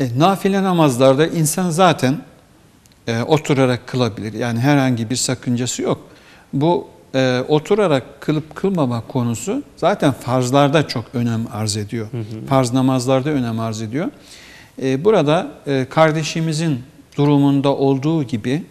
E, nafile namazlarda insan zaten e, oturarak kılabilir. Yani herhangi bir sakıncası yok. Bu e, oturarak kılıp kılmama konusu zaten farzlarda çok önem arz ediyor. Farz namazlarda önem arz ediyor. E, burada e, kardeşimizin durumunda olduğu gibi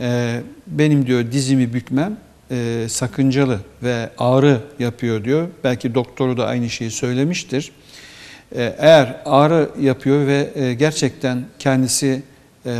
e, benim diyor dizimi bükmem e, sakıncalı ve ağrı yapıyor diyor. Belki doktoru da aynı şeyi söylemiştir. E, eğer ağrı yapıyor ve e, gerçekten kendisi e,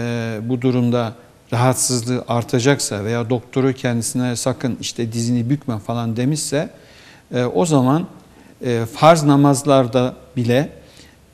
bu durumda rahatsızlığı artacaksa veya doktoru kendisine sakın işte dizini bükme falan demişse e, o zaman farz namazlarda bile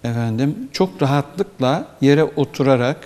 efendim çok rahatlıkla yere oturarak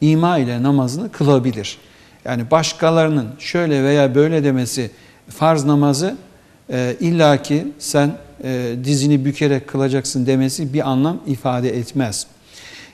ima ile namazını kılabilir. Yani başkalarının şöyle veya böyle demesi farz namazı illaki sen e, dizini bükerek kılacaksın demesi bir anlam ifade etmez.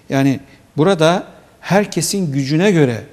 Yani burada herkesin gücüne göre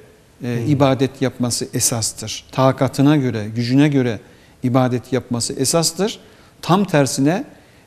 e, ibadet yapması esastır. Takatına göre, gücüne göre ibadet yapması esastır. Tam tersine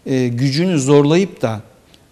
e, gücünü zorlayıp da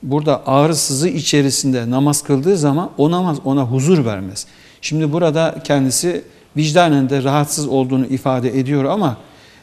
burada ağrı sızı içerisinde namaz kıldığı zaman o namaz ona huzur vermez. Şimdi burada kendisi vicdanen de rahatsız olduğunu ifade ediyor ama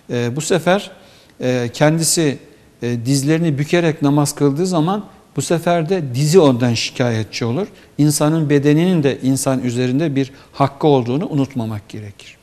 e, bu sefer e, kendisi e, dizlerini bükerek namaz kıldığı zaman bu sefer de dizi ondan şikayetçi olur. İnsanın bedeninin de insan üzerinde bir hakkı olduğunu unutmamak gerekir.